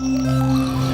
Música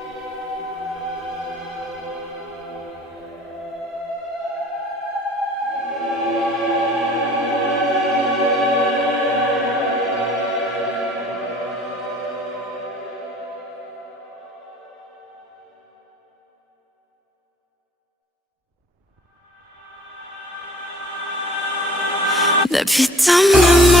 내 피땀 눈물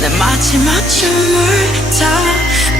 내 마지막 춤을 다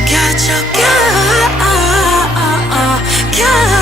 가져가. 내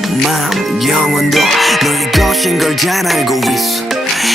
몸, 마음, 영혼도 너의 것인 걸 잘 알고 있어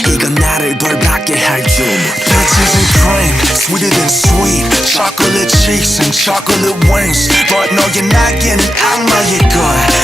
이건 나를 벌받게 할 주문 Peaches and cream, sweeter than sweet Chocolate cheeks and chocolate wings But 너의 날개는 악마의 걸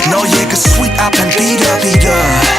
너의 그 sweet 앞엔 비려비려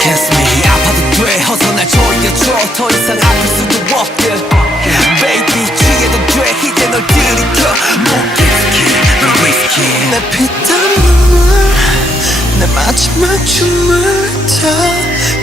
Kiss me 아파도 돼 어서 날 조여줘 더 이상 아플 수도 없게 Baby 취해도 돼 이제 널 들이켜 못 깊게 널 위스키 내 피땀 눈물 내 마지막 춤을 다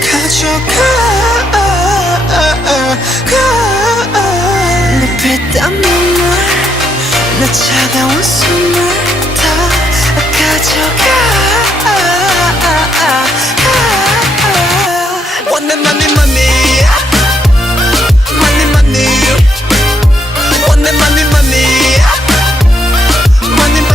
가져가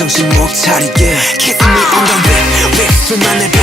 정신 못 차리게. Kiss me on the lip lip 수만의 빛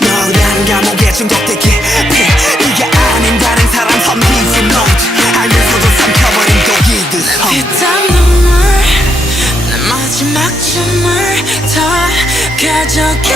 너라는 감옥에 중독되기 네가 아닌 다른 사람 섬기지 못 알면서도 삼켜버린 독이듯 피땀 눈물 내 마지막 춤을 다 가져가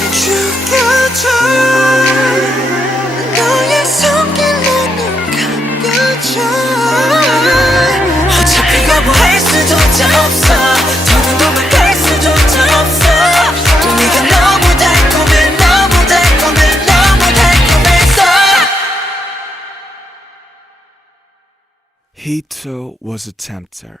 He too was a tempter.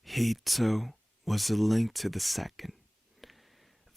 He too was a link to the second.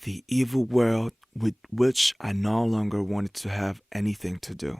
The evil world with which I no longer wanted to have anything to do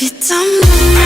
you don't know.